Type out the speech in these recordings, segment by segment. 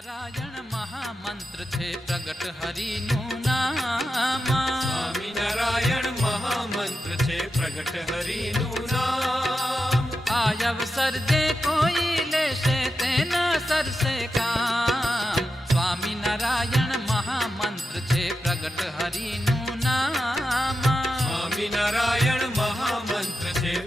સ્વામિનારાયણ મહામંત્ર છે પ્રગટ હરિનું નામ. સ્વામિનારાયણ મહામંત્ર છે પ્રગટ હરિનું નામ. આ અવસર જે કોઈ લેશે તેના સરસે કામ. સ્વામિનારાયણ મહામંત્ર છે પ્રગટ હરિનું નામ. સ્વામિનારાયણ મહામંત્ર છે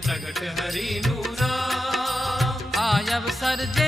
પ્રગટ હરિનું નામ. આ અવસર જે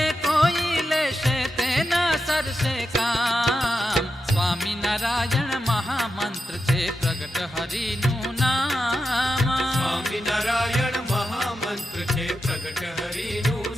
થશે કામ સ્વામિનારાયણ મહામંત્ર છે પ્રગટ હરિનું નામ સ્વામિનારાયણ મહામંત્ર છે પ્રગટ હરિનું